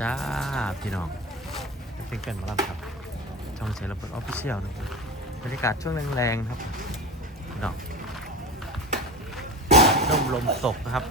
จ้า พี่น้องเป็นเกินมาลับครับ ช่องเสียระเบิดออฟฟิเชียลนะครับบรรยากาศช่วงแรงๆครับน้องลมลมตกนะครับ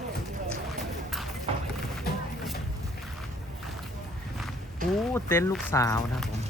โอ้เต็นท์ลูกสาวนะครับผม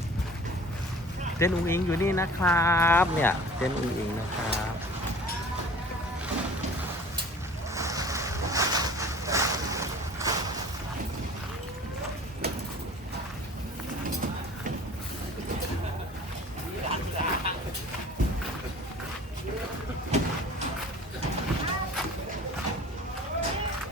เต็นอุ้งอิงอยู่นี่นะครับ เนี่ย เต็นอุ้งอิงนะครับ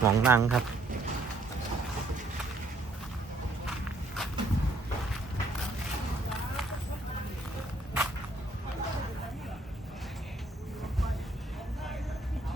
หลองรังครับ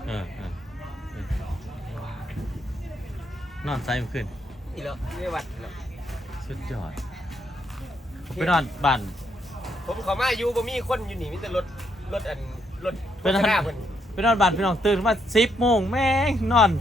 เอออนอนไซส์มันขึ้น อีกแล้วไม่วัดสุดยอดผมไปนอนบ้านผมขอมาอยู่บ่มีคนอยู่หนี่มีแต่รถรถอันรถรถข้างหน้เพิ่น ไปนอนบ้านพี่น้อนตื่นนมาสิบโมงแม่งนอน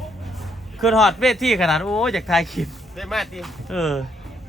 คือหอดเวทที่ขนาด โอ้ยอยากถ่ายคลิป ได้มากตีเออ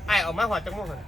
ไอออกมาหอดจังหวะ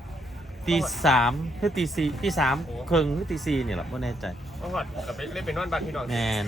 ตีสามหรือตีสี่ตีสามครึ่งหรือตีสี่เนี่ยหรอไม่แน่ใจหอดกับไปเล่นเป็นนอนบ้านพี่น้องแมน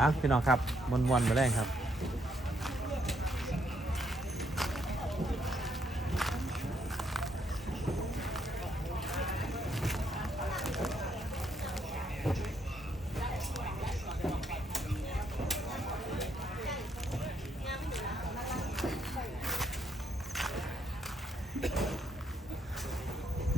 อะพี่น้องครับมวนๆมาแรงครับ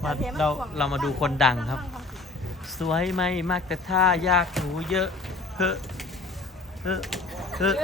มาเราเรามาดูคนดังครับ สวยไหมมากแต่ท่ายากหนูเยอะเฮ้อเฮ้อเฮ้อ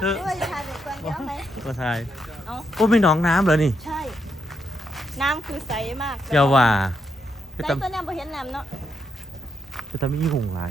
เฮ้อไม่ว่าจะทานเด็กคนเดียวไหมก็ทายเอ้าโอ้ไม่หนองน้ำเหรอนี่ใช่ น้ำคือใสมากอย่าว่าแต่ตอนนี้เราเห็นน้ำเนาะแต่ตอนนี้หงหลาย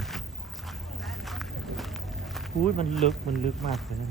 อุ้ยมันลึกมันลึกมากเลยนะ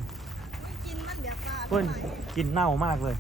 กินมันเดี๋ยวปลาเพื่อนกินเน่ามากเลย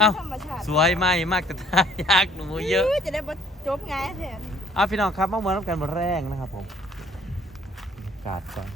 ธรรมชาติสวยไหมมากแต่ทายากหนูเยอะ จะได้บ่จบไงแทนอะพี่น้องครับมาเหมืองน้ำกันมาแรงนะครับผมอากาศก่อน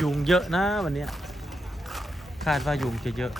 ยุงเยอะนะวันเนี้ยคาดว่ายุงจะเยอะ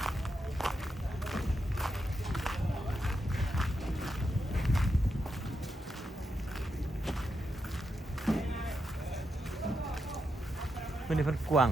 มันนี่เป็นกวาง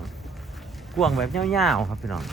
กวางแบบยาวๆครับพี่น้อง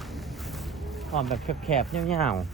หอมแบบแคบๆยาวๆ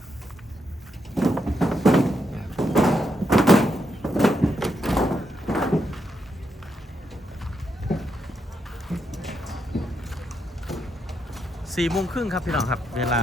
สี่โมงครึ่งครับพี่น้องครับ เวลา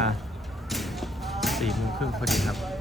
สี่โมงครึ่งพอดีครับ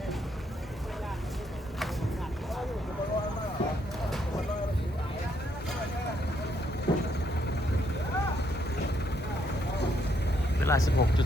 ลา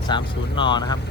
16.30 น นะครับ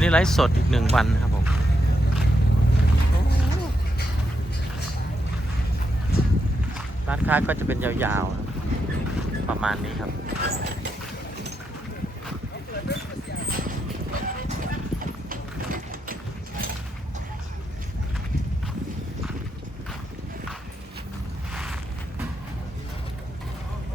นี่ไลฟ์สดอีกหนึ่งวันครับผมร้านค้าก็จะเป็นยาวๆ ประมาณนี้ครับ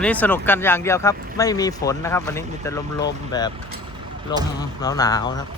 วันนี้สนุกกันอย่างเดียวครับ ไม่มีฝนนะครับ วันนี้มีแต่ลมๆแบบลมหนาวๆนะครับ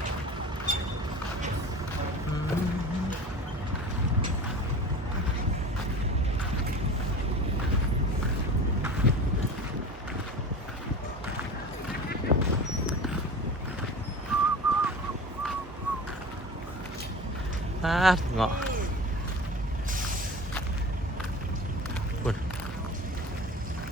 啊，ะ。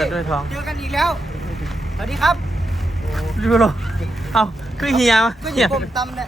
ดินด้วยท้อง เจอกันอีกแล้ว สวัสดีครับรีบลงเอาคือเฮียมาก็อเฮียู่ยผมตำเนี่ย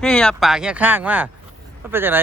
เฮียปากเฮียข้างมามันเป็นจังไง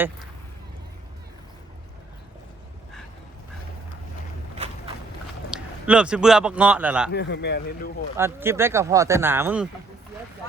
เริ่มสิเบื่อบักเงาะแล้วล่ะ แม่เห็นดูโหดอัดคลิปได้กับพอแต่หนามึง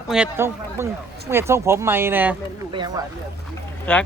มึงเห็ดทรงมึงมึงเห็ดทรงผมใหม่แน่เป็นลูกยังหวานเลยจัก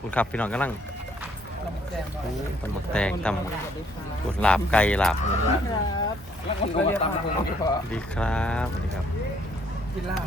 คุณครับพี่น้องกำลัง โอ้ตำหมกแตงตำกุดลาบไก่ลาบหมูลาบแล้วคนก็มาตำผมดีกว่าสวัสดีครับสวัสดีครับกินลาบ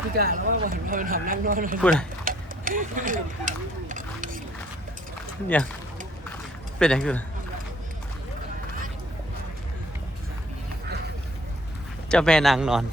พี่กาแล้วว่าวันพอไปทำนั่งนอนเลยพูดอะไรเนี่ยเป็นยังไงคือเจ้าแม่นางนอน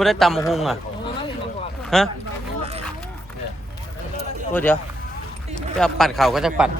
กูได้ตำมะฮุงอะฮะพูดเดี๋ยวไปเอาปั่นเข่าก็จะปั่น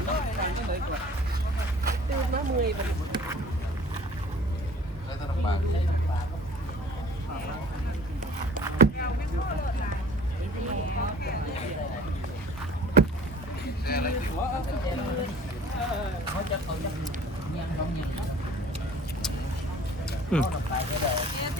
อืม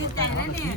ติดใจแล้วเนี่ย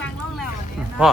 นางลงแล้วเนี่ยพ่อ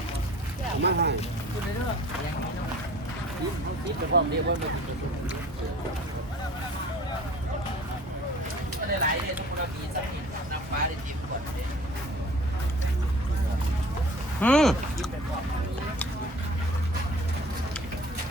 อืม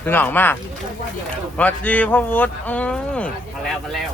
คือหนองมากสวัสดีพ่อวุฒิอืมมาแล้ว มาแล้ว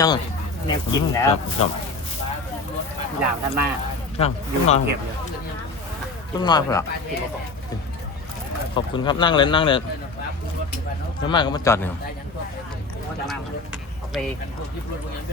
ยัง แนวกินแล้วครับครับอย่างกันมายังอต้ยู่องนอนเก็บอยู่ต้องนอนเปล่าขอบคุณครับนั่งเลยนั่งเลยน้ำมากก็มาจอดหนึ่งก็จะมาเอาไป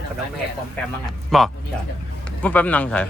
ขนมแหกปอมแปมมั้งอะบอกเดี๋ยวมันแป๊บนั่งใส่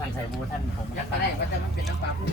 ตั้งใส่บูท่านผมยักษ์ได้ก็จะมันเป็นน้ำปลาพุ่ง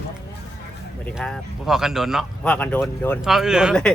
สวัสดีครับพอกันโดนเนาะว่ากันโดนโดนเอาอีกโดเลยนเลย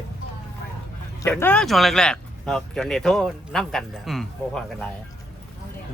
จนแต่ช่วงแรกครับจนเนโทษน้ำกันเลยอืมโมพากันไรๆ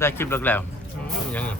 ได้คลิปแรกๆอืมยังไง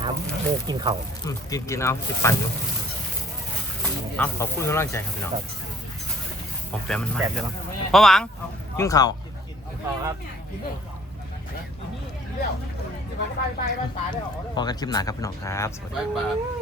หาโมกินเข่าอืมกินกินเอาสิปั่นอยู่เอาขอบคุณกำลังใจครับพี่น้องครับผมแปมมันมาแสบเลยมั้งพอหวังกินข้าวต่อครับพอกันคลิปหนาครับพี่น้องครับ สวัสดีครับ